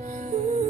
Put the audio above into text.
Ooh.